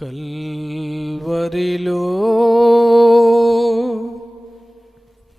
కల్వరిలో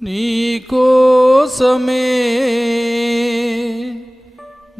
నీకోసమే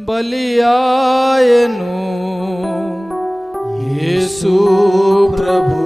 బలియాయను యేసు ప్రభు.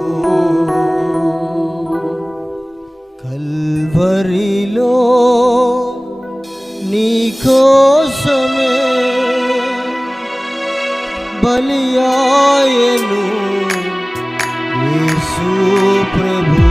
కల్వరిలో నీకోసమే బలియాయను యేసు ప్రభు.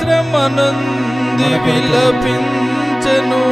శ్రమనంది విలపించను.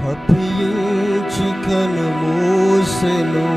కపియేచి కను మూసెను.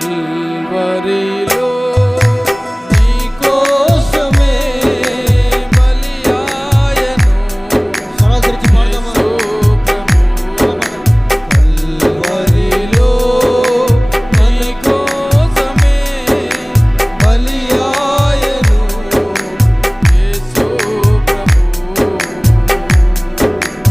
కల్వరి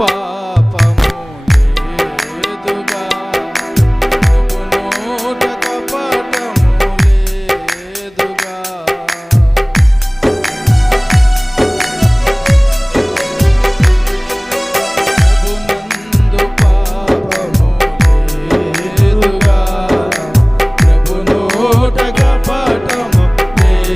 పాపము లేదుగా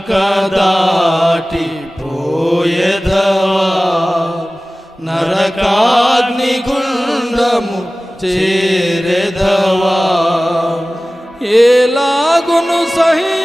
కదాటి పోయేదవా నరకాగ్ని గుండము చేరెదవా? ఏలాగును సహి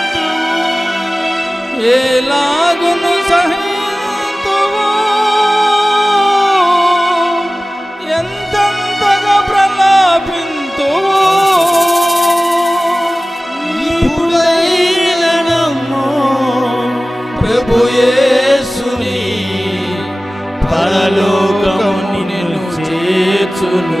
పరలోకము నిన్ను చేర్చును.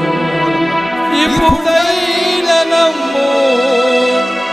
ఇప్పుడైన నమ్ము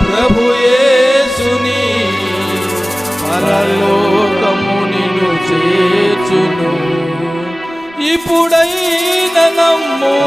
ప్రభు యేసుని. పరలోకము నిన్ను చేర్చును. ఇప్పుడైన నమ్ము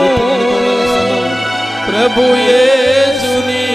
ప్రభు యేసుని.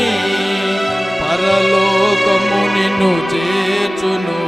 పరలోకము నిన్ను చేర్చును.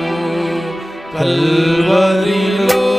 కల్వరిలో